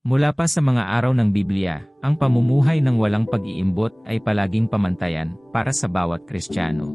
Mula pa sa mga araw ng Biblia, ang pamumuhay ng walang pag-iimbot ay palaging pamantayan para sa bawat Kristiyano.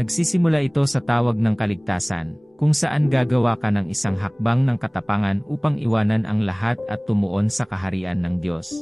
Nagsisimula ito sa tawag ng kaligtasan, kung saan gagawa ka ng isang hakbang ng katapangan upang iwanan ang lahat at tumuon sa kaharian ng Diyos.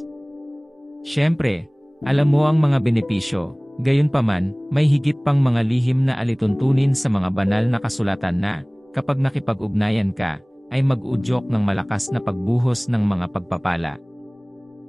Siyempre, alam mo ang mga benepisyo, gayunpaman, may higit pang mga lihim na alituntunin sa mga banal na kasulatan na, kapag nakipag-ugnayan ka, ay mag-udyok ng malakas na pagbuhos ng mga pagpapala.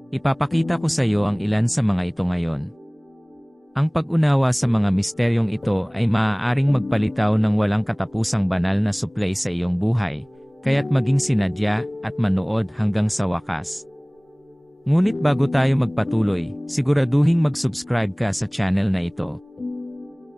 Ipapakita ko sa iyo ang ilan sa mga ito ngayon. Ang pag-unawa sa mga misteryong ito ay maaaring magpalitaw ng walang katapusang banal na suplay sa iyong buhay, kaya't maging sinadya at manood hanggang sa wakas. Ngunit bago tayo magpatuloy, siguraduhing mag-subscribe ka sa channel na ito.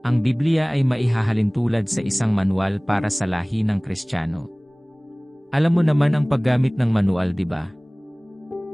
Ang Biblia ay maihahalin tulad sa isang manual para sa lahi ng Kristiyano. Alam mo naman ang paggamit ng manual di ba?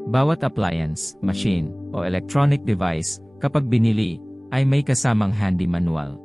Bawat appliance, machine, o electronic device, kapag binili, ay may kasamang handy manual.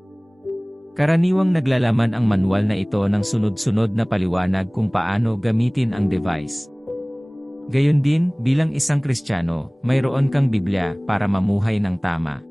Karaniwang naglalaman ang manual na ito ng sunod-sunod na paliwanag kung paano gamitin ang device. Gayon din, bilang isang Kristiyano, mayroon kang Biblia para mamuhay ng tama.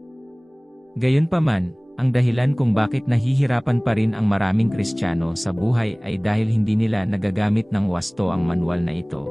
Gayunpaman, ang dahilan kung bakit nahihirapan pa rin ang maraming Kristiyano sa buhay ay dahil hindi nila nagagamit ng wasto ang manual na ito.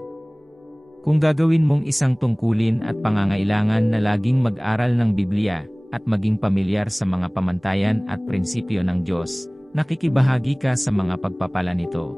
Kung gagawin mong isang tungkulin at pangangailangan na laging mag-aral ng Biblia, at maging pamilyar sa mga pamantayan at prinsipyo ng Diyos, nakikibahagi ka sa mga pagpapala nito.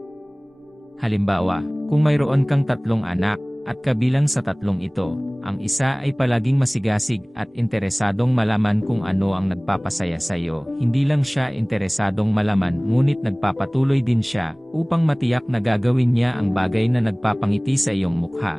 Halimbawa, kung mayroon kang tatlong anak, at kabilang sa tatlong ito, ang isa ay palaging masigasig at interesadong malaman kung ano ang nagpapasaya sa iyo. Hindi lang siya interesadong malaman ngunit nagpapatuloy din siya upang matiyak na gagawin niya ang bagay na nagpapangiti sa iyong mukha.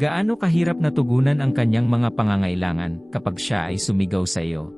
Gaano kahirap na tugunan ang kanyang mga pangangailangan kapag siya ay sumigaw sa iyo?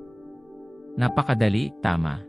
Napakadali, tama.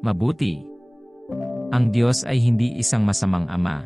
Mabuti. Ang Diyos ay hindi isang masamang ama,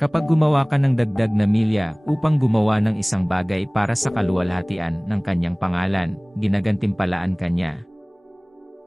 Kapag gumawa ka ng dagdag na milya upang gumawa ng isang bagay para sa kaluwalhatian ng kanyang pangalan, ginagantimpalaan kanya.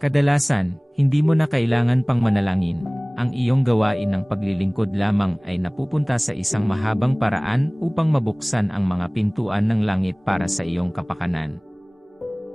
Kadalasan, hindi mo na kailangan pang manalangin. Ang iyong gawain ng paglilingkod lamang ay napupunta sa isang mahabang paraan upang mabuksan ang mga pintuan ng langit para sa iyong kapakanan.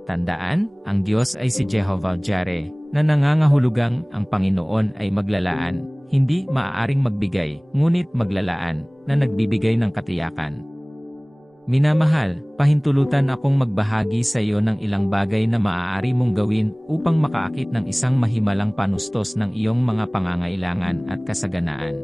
Tandaan, ang Diyos ay si Jehovah Jireh, na nangangahulugang ang Panginoon ay maglalaan, hindi maaaring magbigay, ngunit maglalaan, na nagbibigay ng katiyakan. Minamahal, pahintulutan akong magbahagi sa iyo ng ilang bagay na maaari mong gawin upang makaakit ng isang mahimalang panustos ng iyong mga pangangailangan at kasaganaan.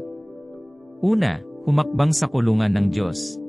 Una, humakbang sa kulungan ng Diyos.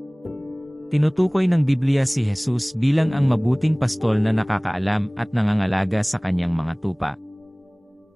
Tinutukoy ng Biblia si Jesus bilang ang mabuting pastol na nakakaalam at nangangalaga sa kanyang mga tupa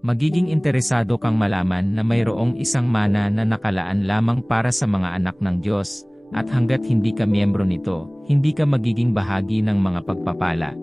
magiging interesado kang malaman na mayroong isang mana na nakalaan lamang para sa mga anak ng Diyos, at hanggat hindi ka miyembro nito, hindi ka magiging bahagi ng mga pagpapala.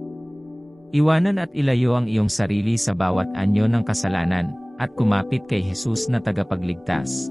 Iwanan at ilayo ang iyong sarili sa bawat anyo ng kasalanan, at kumapit kay Jesus na tagapagligtas.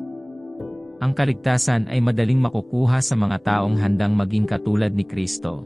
Ang kaligtasan ay madaling makukuha sa mga taong handang maging katulad ni Kristo.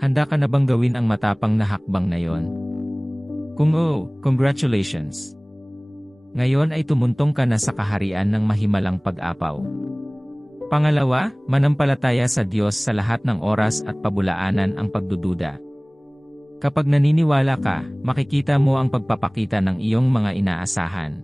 Handa ka na bang gawin ang matapang na hakbang na yon? Kung oo, congratulations! Ngayon ay tumuntong ka na sa kaharian ng mahimalang pag-apaw. Pangalawa, manampalataya sa Diyos sa lahat ng oras at pabulaanan ang pagdududa. Kapag naniniwala ka, makikita mo ang pagpapakita ng iyong mga inaasahan.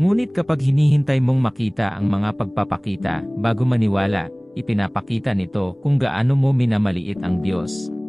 Ngunit kapag hinihintay mong makita ang mga pagpapakita bago maniwala, ipinapakita nito kung gaano mo minamaliit ang Diyos.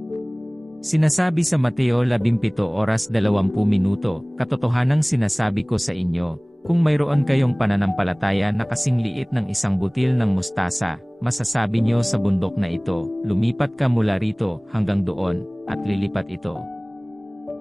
Sinasabi sa Mateo 17 oras 20 minuto, katotohanang sinasabi ko sa inyo, kung mayroon kayong pananampalataya na kasing liit ng isang butil ng mustasa, masasabi niyo sa bundok na ito, lumipat ka mula rito hanggang doon, at lilipat ito.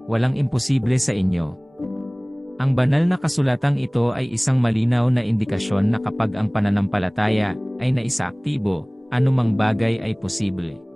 Walang imposible sa inyo. Ang banal na kasulatang ito ay isang malinaw na indikasyon na kapag ang pananampalataya ay naisaaktibo, anumang bagay ay posible.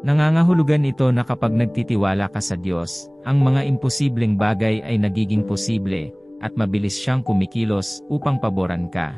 Nangangahulugan ito na kapag nagtitiwala ka sa Diyos, ang mga imposibleng bagay ay nagiging posible, at mabilis siyang kumikilos upang paboran ka.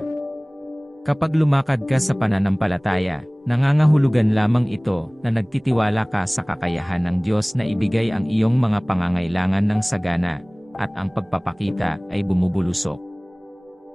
Kapag lumakad ka sa pananampalataya, nangangahulugan lamang ito na nagtitiwala ka sa kakayahan ng Diyos na ibigay ang iyong mga pangangailangan ng sagana, at ang pagpapakita ay bumubulusok.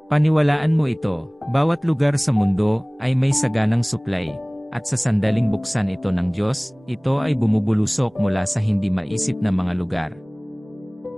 Paniwalaan mo ito, bawat lugar sa mundo ay may saganang supply, at sa sandaling buksan ito ng Diyos, ito ay bumubulusok mula sa hindi maisip na mga lugar.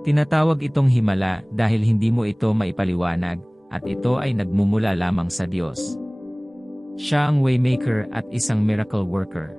Tinatawag itong himala dahil hindi mo ito maipaliwanag, at ito ay nagmumula lamang sa Diyos. Siya ang waymaker at isang miracle worker.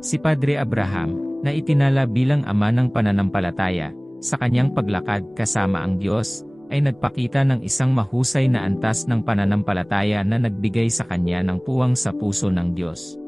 Si Padre Abraham, na itinala bilang ama ng pananampalataya, sa kanyang paglakad kasama ang Diyos, ay nagpakita ng isang mahusay na antas ng pananampalataya na nagbigay sa kanya ng puwang sa puso ng Diyos.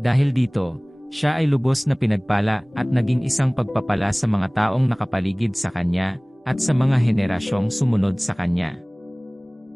Dahil dito, siya ay lubos na pinagpala at naging isang pagpapala sa mga taong nakapaligid sa kanya at sa mga henerasyong sumunod sa kanya.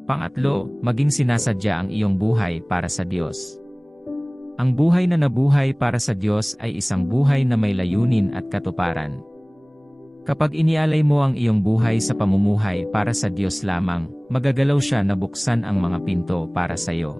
Pangatlo, maging sinasadya ang iyong buhay para sa Diyos. Ang buhay na nabuhay para sa Diyos ay isang buhay na may layunin at katuparan. Kapag inialay mo ang iyong buhay sa pamumuhay para sa Diyos lamang, magagalaw siya na buksan ang mga pinto para sa iyo.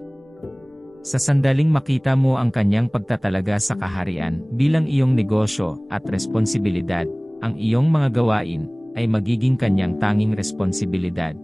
Sa sandaling makita mo ang kanyang pagtatalaga sa kaharian bilang iyong negosyo at responsibilidad, ang iyong mga gawain ay magiging kanyang tanging responsibilidad.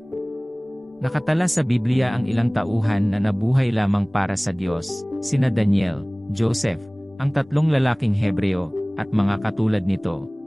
Nakatala sa Biblia ang ilang tauhan na nabuhay lamang para sa Diyos, sina Daniel, Joseph, ang tatlong lalaking Hebreo, at mga katulad nito.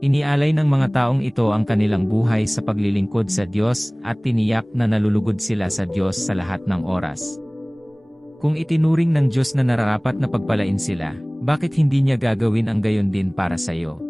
Inialay ng mga taong ito ang kanilang buhay sa paglilingkod sa Diyos at tiniyak na nalulugod sila sa Diyos sa lahat ng oras. Kung itinuring ng Diyos na nararapat na pagpalain sila, bakit hindi niya gagawin ang gayon din para sa iyo?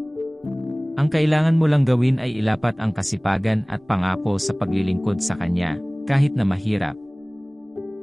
Ang kailangan mo lang gawin ay ilapat ang kasipagan at pangako sa paglilingkod sa Kanya, kahit na mahirap.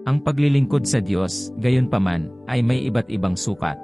Ang paglilingkod sa Diyos, gayon paman, ay may iba't ibang sukat.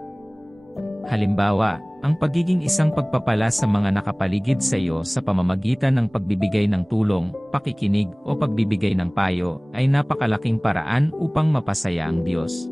Halimbawa, ang pagiging isang pagpapala sa mga nakapaligid sa iyo sa pamamagitan ng pagbibigay ng tulong, pakikinig o pagbibigay ng payo ay napakalaking paraan upang mapasaya ang Diyos.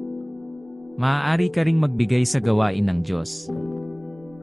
Maaari ka ring magbigay sa gawain ng Diyos.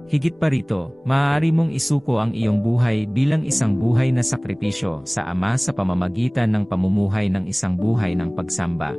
Higit pa rito, maaari mong isuko ang iyong buhay bilang isang buhay na sakripisyo sa Ama sa pamamagitan ng pamumuhay ng isang buhay ng pagsamba.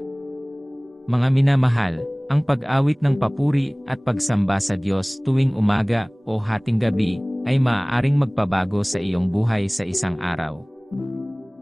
Mga minamahal, ang pag-awit ng papuri at pagsamba sa Diyos tuwing umaga o hating gabi ay maaaring magpabago sa iyong buhay sa isang araw.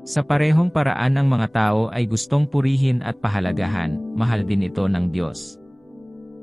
Sa parehong paraan ang mga tao ay gustong purihin at pahalagahan, mahal din ito ng Diyos.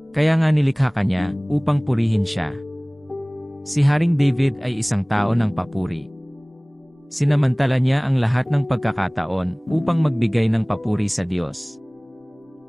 Kaya nga nilikha kanya upang purihin siya. Si Haring David ay isang tao ng papuri. Sinamantala niya ang lahat ng pagkakataon upang magbigay ng papuri sa Diyos.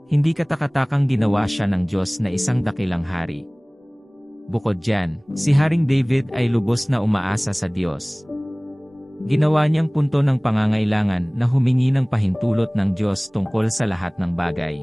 Hindi katakatakang ginawa siya ng Diyos na isang dakilang hari. Bukod dyan, si Haring David ay lubos na umaasa sa Diyos. Ginawa niyang punto ng pangangailangan na humingi ng pahintulot ng Diyos tungkol sa lahat ng bagay.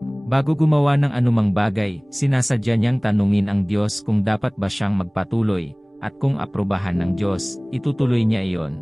Bago gumawa ng anumang bagay, sinasadya niyang tanungin ang Diyos kung dapat ba siyang magpatuloy, at kung aprobahan ng Diyos, itutuloy niya iyon.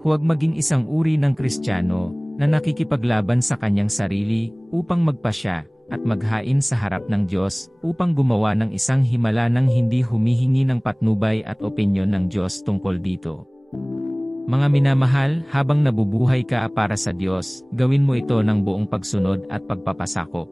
Huwag maging isang uri ng Kristiyano na nakikipaglaban sa kanyang sarili upang magpasya at maghain sa harap ng Diyos upang gumawa ng isang himala nang hindi humihingi ng patnubay at opinyon ng Diyos tungkol dito. Mga minamahal, habang nabubuhay ka para sa Diyos, gawin mo ito ng buong pagsunod at pagpapasakop.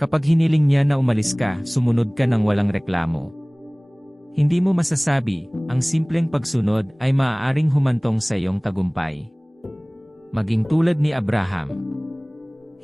Kapag hiniling niya na umalis ka, sumunod ka ng walang reklamo. Hindi mo masasabi, ang simpleng pagsunod ay maaaring humantong sa iyong tagumpay. Maging tulad ni Abraham.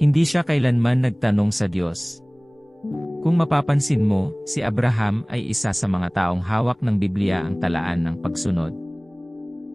Hindi siya kailanman nagtanong sa Diyos. Kung mapapansin mo, si Abraham ay isa sa mga taong hawak ng Biblia ang talaan ng pagsunod.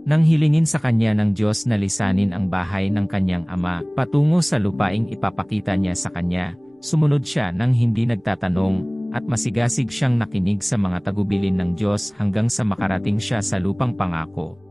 Nang hilingin sa kanya ng Diyos na lisanin ang bahay ng kanyang ama patungo sa lupaing ipapakita niya sa kanya, sumunod siya nang hindi nagtatanong, at masigasig siyang nakinig sa mga tagubilin ng Diyos hanggang sa makarating siya sa lupang pangako.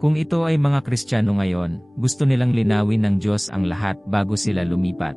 Kung ito ay mga Kristiyano ngayon, gusto nilang linawin ng Diyos ang lahat bago sila lumipat.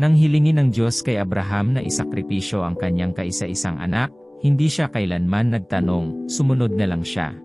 Nang hilingin ng Diyos kay Abraham na isakripisyo ang kanyang kaisa-isang anak, hindi siya kailanman nagtanong, sumunod na lang siya.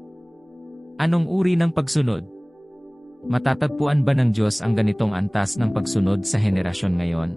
Anong uri ng pagsunod? Matatagpuan ba ng Diyos ang ganitong antas ng pagsunod sa henerasyon ngayon?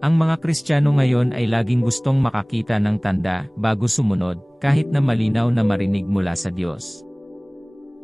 Ang mga Kristiyano ngayon ay laging gustong makakita ng tanda bago sumunod, kahit na malinaw na marinig mula sa Diyos.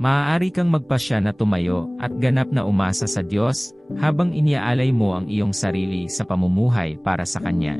Maaari kang magpasya na tumayo at ganap na umasa sa Diyos habang iniaalay mo ang iyong sarili sa pamumuhay para sa Kanya.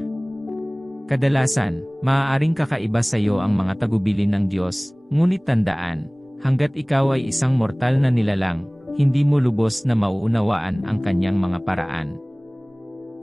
Kadalasan, maaaring kakaiba sa iyo ang mga tagubilin ng Diyos, ngunit tandaan, hanggat ikaw ay isang mortal na nilalang, hindi mo lubos na mauunawaan ang kanyang mga paraan.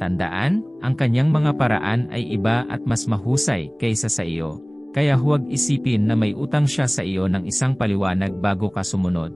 Tandaan, ang kanyang mga paraan ay iba at mas mahusay kaysa sa iyo, kaya huwag isipin na may utang siya sa iyo ng isang paliwanag bago ka sumunod.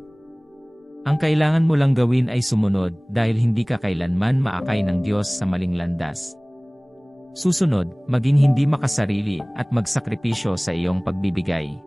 Ang kailangan mo lang gawin ay sumunod dahil hindi ka kailanman maakay ng Diyos sa maling landas. Susunod, maging hindi makasarili at magsakripisyo sa iyong pagbibigay.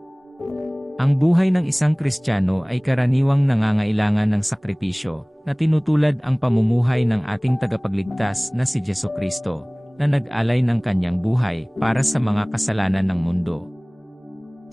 Ang buhay ng isang Kristiyano ay karaniwang nangangailangan ng sakripisyo, na tinutulad ang pamumuhay ng ating tagapagligtas na si Jesu Kristo, na nag-alay ng kanyang buhay para sa mga kasalanan ng mundo.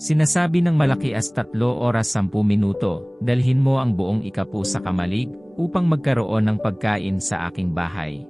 Sinasabi ng malaki as tatlo oras sampu minuto, dalhin mo ang buong ikapu sa kamalig, upang magkaroon ng pagkain sa aking bahay.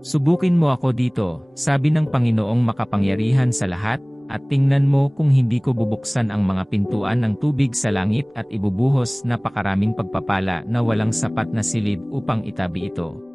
Subukin mo ako dito, sabi ng Panginoong makapangyarihan sa lahat, at tingnan mo kung hindi ko bubuksan ang mga pintuan ng tubig sa langit at ibubuhos napakaraming pagpapala na walang sapat na silid upang itabi ito.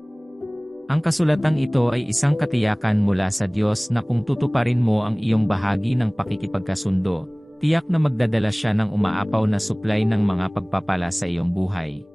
Ang kasulatang ito ay isang katiyakan mula sa Diyos na kung tutuparin mo ang iyong bahagi ng pakikipagkasundo, tiyak na magdadala siya ng umaapaw na supply ng mga pagpapala sa iyong buhay.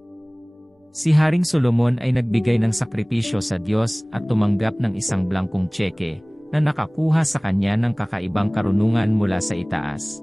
Si Haring Solomon ay nagbigay ng sakripisyo sa Diyos at tumanggap ng isang blangkong tseke na nakakuha sa kanya ng kakaibang karunungan mula sa itaas.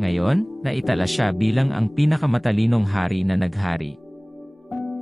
Ngayon, naitala siya bilang ang pinakamatalinong hari na naghari.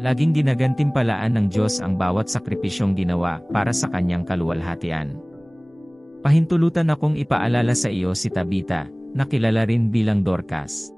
Laging ginagantimpalaan ng Diyos ang bawat sakripisyong ginawa para sa kanyang kaluwalhatian. Pahintulutan akong ipaalala sa iyo si Tabita, na kilala rin bilang Dorcas.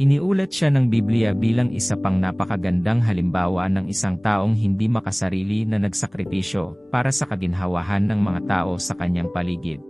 Iniulat siya ng Biblia bilang isa pang napakagandang halimbawa ng isang taong hindi makasarili na nagsakripisyo para sa kaginhawahan ng mga tao sa kanyang paligid.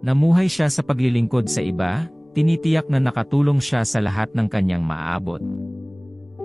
Namuhay siya sa paglilingkod sa iba, tinitiyak na nakatulong siya sa lahat ng kanyang maaabot.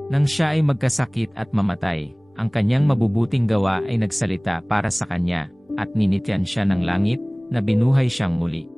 Nang siya ay magkasakit at mamatay, ang kanyang mabubuting gawa ay nagsalita para sa kanya, at ninityan siya ng langit, na binuhay siyang muli.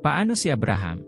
Paano si Abraham?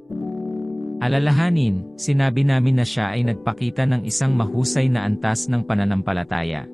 Alalahanin, sinabi namin na siya ay nagpakita ng isang mahusay na antas ng pananampalataya.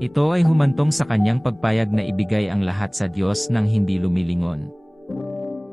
Ito ay humantong sa kanyang pagpayag na ibigay ang lahat sa Diyos nang hindi lumilingon.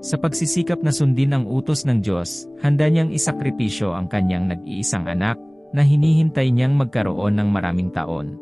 Sa pagsisikap na sundin ang utos ng Diyos, handa niyang isakripisyo ang kanyang nag-iisang anak, na hinihintay niyang magkaroon ng maraming taon.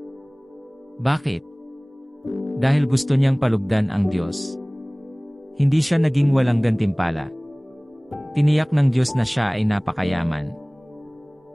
Bakit? Dahil gusto niyang palugdan ang Diyos. Hindi siya naging walang gantimpala. Tiniyak ng Diyos na siya ay napakayaman.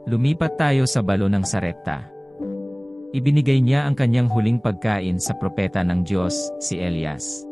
Lumipat tayo sa balo ng Sarepta. Ibinigay niya ang kanyang huling pagkain sa propeta ng Diyos, si Elias.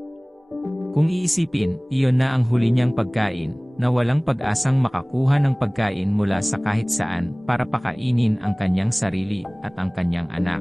Kung iisipin, iyon na ang huli niyang pagkain, na walang pag-asang makakuha ng pagkain mula sa kahit saan para pakainin ang kanyang sarili at ang kanyang anak.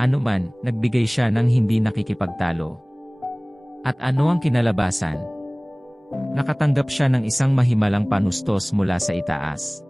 Ano man, nagbigay siya ng hindi nakikipagtalo. At ano ang kinalabasan? Nakatanggap siya ng isang mahimalang panustos mula sa itaas.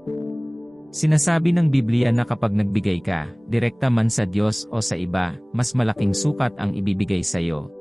Sinasabi ng Biblia na kapag nagbigay ka, direkta man sa Diyos o sa iba, mas malaking sukat ang ibibigay sa iyo.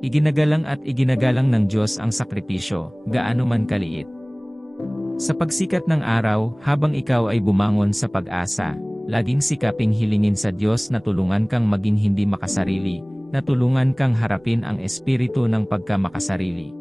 Iginagalang at iginagalang ng Diyos ang sakripisyo, gaano man kaliit. Sa pagsikat ng araw, habang ikaw ay bumangon sa pag-asa, laging sikaping hilingin sa Diyos na tulungan kang maging hindi makasarili, na tulungan kang harapin ang espiritu ng pagkamakasarili.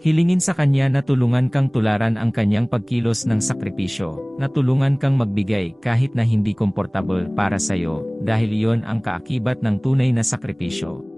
Hilingin sa Kanya na tulungan kang tularan ang Kanyang pagkilos ng sakripisyo, na tulungan kang magbigay kahit na hindi komportable para sa iyo, dahil iyon ang kaakibat ng tunay na sakripisyo.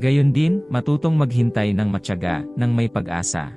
Gayon din, matutong maghintay ng matyaga, ng may pag-asa.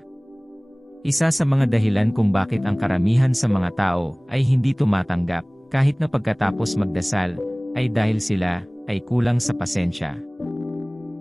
Isa sa mga dahilan kung bakit ang karamihan sa mga tao ay hindi tumatanggap, kahit na pagkatapos magdasal, ay dahil sila ay kulang sa pasensya.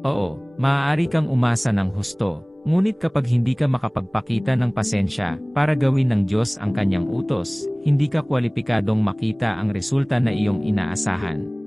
Oo, maaari kang umasa ng husto, ngunit kapag hindi ka makapagpakita ng pasensya para gawin ng Diyos ang kanyang utos, hindi ka kwalipikadong makita ang resulta na iyong inaasahan.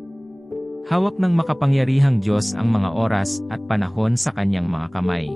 Hawak ng makapangyarihang Diyos ang mga oras at panahon sa kanyang mga kamay.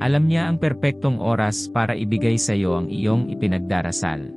Alam niya ang perpektong oras para ibigay sa iyo ang iyong ipinagdarasal.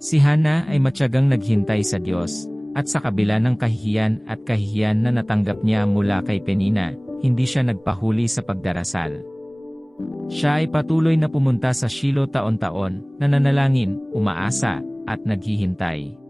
Si Hana ay matyagang naghintay sa Diyos, at sa kabila ng kahihiyan at kahihiyan na natanggap niya mula kay Penina, hindi siya nagpahuli sa pagdarasal. Siya ay patuloy na pumunta sa Shilo taon-taon, nananalangin, umaasa, at naghihintay.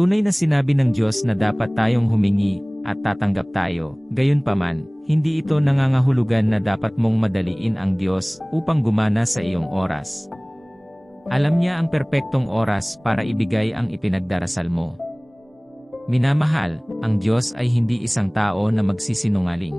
Tunay na sinabi ng Diyos na dapat tayong humingi, at tatanggap tayo. Gayunpaman, hindi ito nangangahulugan na dapat mong madaliin ang Diyos upang gumana sa iyong oras. Alam niya ang perpektong oras para ibigay ang ipinagdarasal mo. Minamahal, ang Diyos ay hindi isang tao na magsisinungaling.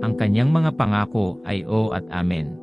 Ang kanyang mga pangako ay o at amen.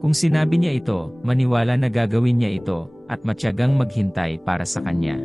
Kung sinabi niya ito, maniwala na gagawin niya ito, at matyagang maghintay para sa kanya.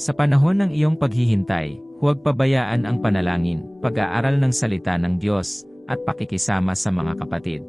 Sa panahon ng iyong paghihintay, huwag pabayaan ang panalangin, pag-aaral ng salita ng Diyos, at pakikisama sa mga kapatid.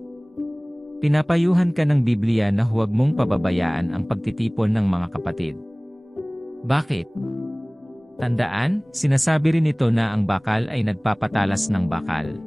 Pinapayuhan ka ng Biblia na huwag mong pababayaan ang pagtitipon ng mga kapatid. Bakit? Tandaan, sinasabi rin ito na ang bakal ay nagpapatalas ng bakal.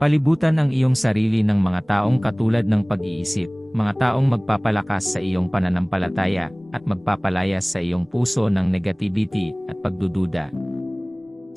Palibutan ang iyong sarili ng mga taong katulad ng pag-iisip, mga taong magpapalakas sa iyong pananampalataya, at magpapalayas sa iyong puso ng negativity at pagdududa.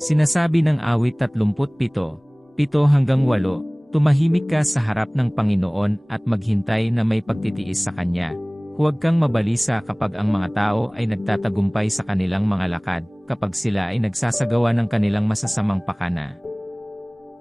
Sinasabi ng awit 37, 7 hanggang 8, Tumahimik ka sa harap ng Panginoon at maghintay na may pagtitiis sa Kanya. Huwag kang mabalisa kapag ang mga tao ay nagtatagumpay sa kanilang mga lakad, kapag sila ay nagsasagawa ng kanilang masasamang pakana.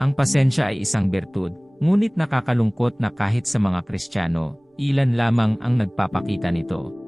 Ang pasensya ay isang bertud, ngunit nakakalungkot na kahit sa mga Kristiyano, ilan lamang ang nagpapakita nito.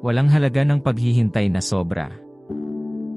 Walang halaga ng paghihintay na sobra.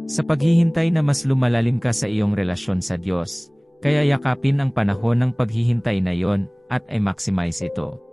Sa paghihintay na mas lumalalim ka sa iyong relasyon sa Diyos, kaya yakapin ang panahon ng paghihintay na yon at ay maximize ito.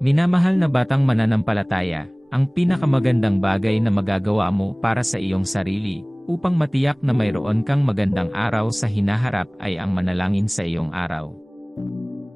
Minamahal na batang mananampalataya, ang pinakamagandang bagay na magagawa mo para sa iyong sarili upang matiyak na mayroon kang magandang araw sa hinaharap ay ang manalangin sa iyong araw.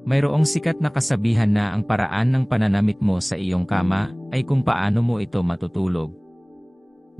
Mayroong sikat na kasabihan na ang paraan ng pananamit mo sa iyong kama ay kung paano mo ito matutulog.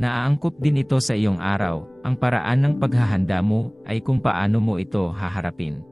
Naaangkop din ito sa iyong araw, ang paraan ng paghahanda mo ay kung paano mo ito haharapin.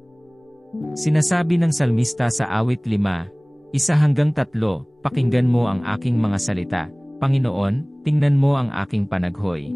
Sinasabi ng salmista sa awit 5, isa hanggang tatlo, pakinggan mo ang aking mga salita, Panginoon, tingnan mo ang aking panaghoy.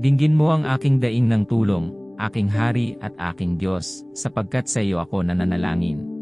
Dinggin mo ang aking daing ng tulong, aking hari at aking Diyos, sapagkat sa iyo ako nananalangin.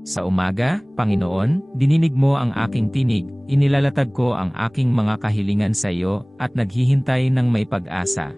Sa umaga, Panginoon, dininig mo ang aking tinig, inilalatag ko ang aking mga kahilingan sa iyo, at naghihintay ng may pag-asa.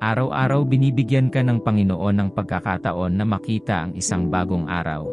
Araw-araw binibigyan ka ng Panginoon ng pagkakataon na makita ang isang bagong araw.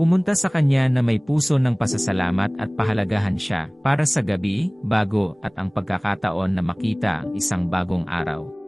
Pumunta sa Kanya na may puso ng pasasalamat at pahalagahan siya para sa gabi, bago at ang pagkakataon na makita ang isang bagong araw.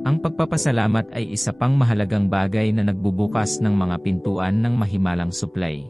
Ang pagpapasalamat ay isa pang mahalagang bagay na nagbubukas ng mga pintuan ng mahimalang supply.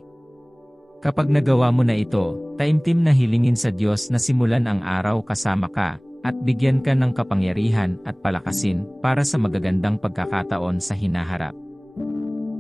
Kapag nagawa mo na ito, taimtim na hilingin sa Diyos na simulan ang araw kasama ka, at bigyan ka ng kapangyarihan at palakasin para sa magagandang pagkakataon sa hinaharap.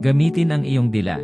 Gamitin ang iyong dila.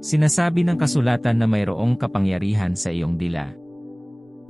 Sinasabi ng kasulatan na mayroong kapangyarihan sa iyong dila.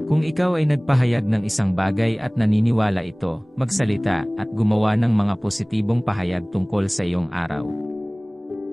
Kung ikaw ay nagpahayag ng isang bagay at naniniwala ito, magsalita at gumawa ng mga positibong pahayag tungkol sa iyong araw.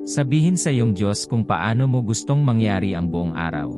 Sabihin sa iyong Diyos kung paano mo gustong mangyari ang buong araw.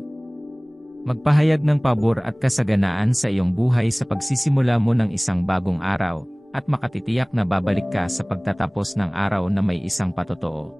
Magpahayag ng pabor at kasaganaan sa iyong buhay sa pagsisimula mo ng isang bagong araw, at makatitiyak na babalik ka sa pagtatapos ng araw na may isang patotoo.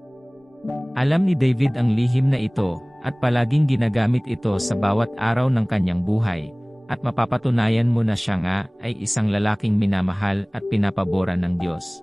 Alam ni David ang lihim na ito, at palaging ginagamit ito sa bawat araw ng kanyang buhay, at mapapatunayan mo na siya nga ay isang lalaking minamahal at pinapaboran ng Diyos.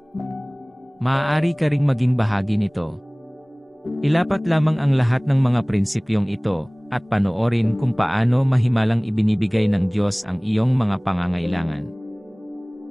Maaari ka ring maging bahagi nito. Ilapat lamang ang lahat ng mga prinsipyong ito, at panoorin kung paano mahimalang ibinibigay ng Diyos ang iyong mga pangangailangan.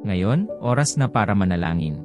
Ngayon, oras na para manalangin.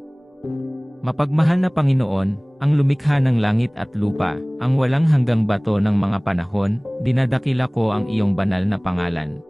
Mapagmahal na Panginoon, ang lumikha ng langit at lupa, ang walang hanggang bato ng mga panahon, dinadakila ko ang iyong banal na pangalan.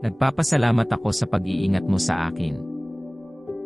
Nagpapasalamat ako sa pag-iingat mo sa akin.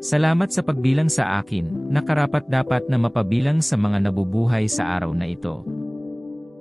Salamat sa pagbilang sa akin, na karapat dapat na mapabilang sa mga nabubuhay sa araw na ito.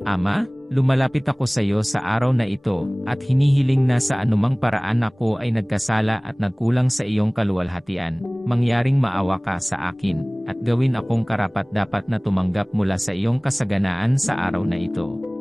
Ama, lumalapit ako sa iyo sa araw na ito, at hinihiling na sa anumang paraan ako ay nagkasala at nagkulang sa iyong kaluwalhatian, mangyaring maawa ka sa akin, at gawin akong karapat dapat na tumanggap mula sa iyong kasaganaan sa araw na ito.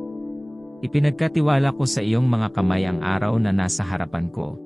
Ipinagkatiwala ko sa iyong mga kamay ang araw na nasa harapan ko.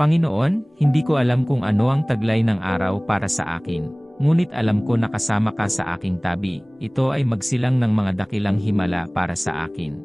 Panginoon, hindi ko alam kung ano ang taglay ng araw para sa akin, ngunit alam ko na kasama ka sa aking tabi, ito ay magsilang ng mga dakilang himala para sa akin.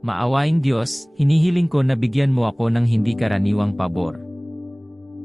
Maawaing Diyos, hinihiling ko na bigyan mo ako ng hindi karaniwang pabor.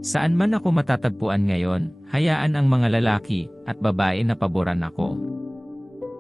Saan man ako matatagpuan ngayon, hayaan ang mga lalaki at babae na paboran ako.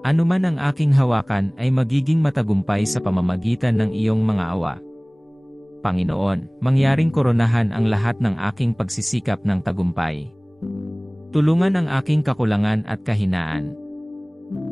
Ano man ang aking hawakan ay magiging matagumpay sa pamamagitan ng iyong mga awa. Panginoon, mangyaring koronahan ang lahat ng aking pagsisikap ng tagumpay. Tulungan ang aking kakulangan at kahinaan.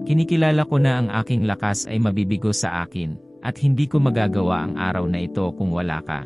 Kinikilala ko na ang aking lakas ay mabibigo sa akin, at hindi ko magagawa ang araw na ito kung wala ka.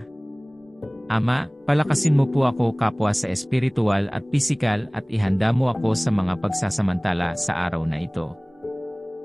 Ama, palakasin mo po ako kapwa sa espiritual at pisikal at ihanda mo ako sa mga pagsasamantala sa araw na ito.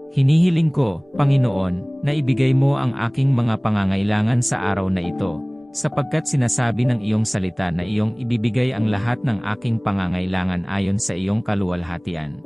Hinihiling ko, Panginoon, na ibigay mo ang aking mga pangangailangan sa araw na ito, sapagkat sinasabi ng iyong salita na iyong ibibigay ang lahat ng aking pangangailangan ayon sa iyong kaluwalhatian.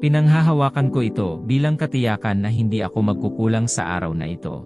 Pinanghahawakan ko ito bilang katiyakan na hindi ako magkukulang sa araw na ito.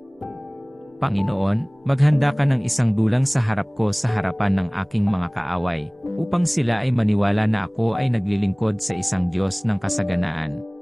Panginoon, maghanda ka ng isang dulang sa harap ko sa harapan ng aking mga kaaway, upang sila ay maniwala na ako ay naglilingkod sa isang Diyos ng kasaganaan.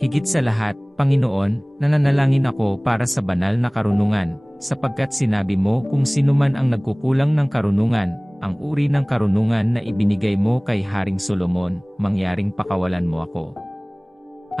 Higit sa lahat, Panginoon, nananalangin ako para sa banal na karunungan, sapagkat sinabi mo kung sino man ang nagkukulang ng karunungan, ang uri ng karunungan na ibinigay mo kay Haring Solomon, mangyaring pakawalan mo ako.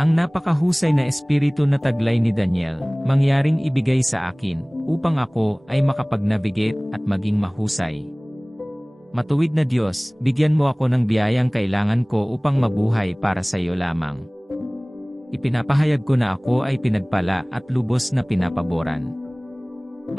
Ang napakahusay na espiritu na taglay ni Daniel, mangyaring ibigay sa akin, upang ako ay makapag-navigate at maging mahusay. Matuwid na Diyos, bigyan mo ako ng biyayang kailangan ko upang mabuhay para sa iyo lamang. Ipinapahayag ko na ako ay pinagpala at lubos na pinapaboran.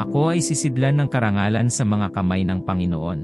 Ako ay sisidlan ng karangalan sa mga kamay ng Panginoon.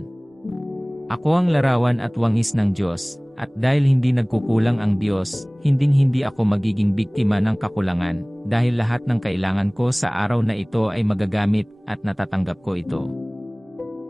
Ako ang larawan at wangis ng Diyos, at dahil hindi nagkukulang ang Diyos, hinding-hindi ako magiging biktima ng kakulangan, dahil lahat ng kailangan ko sa araw na ito ay magagamit at natatanggap ko ito.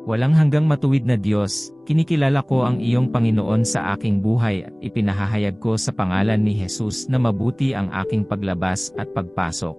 Walang hanggang matuwid na Diyos, kinikilala ko ang iyong Panginoon sa aking buhay at ipinahahayag ko sa pangalan ni Jesus na mabuti ang aking paglabas at pagpasok.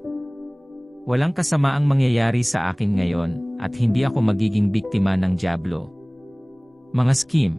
Walang kasamaang mangyayari sa akin ngayon, at hindi ako magiging biktima ng Diablo. Mga scheme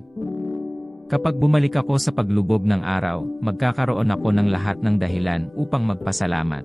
Kapag bumalik ako sa paglubog ng araw, magkakaroon ako ng lahat ng dahilan upang magpasalamat.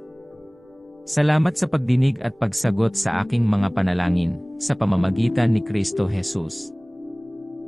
Salamat sa pagdinig at pagsagot sa aking mga panalangin, sa pamamagitan ni Kristo Jesus.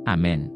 Amen.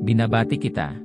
Binabati kita.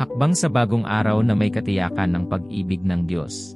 Hakbang sa bagong araw na may katiyakan ng pag-ibig ng Diyos.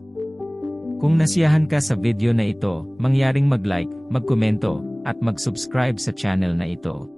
Kung nasiyahan ka sa video na ito, mangyaring mag-like, magkomento, at mag-subscribe sa channel na ito.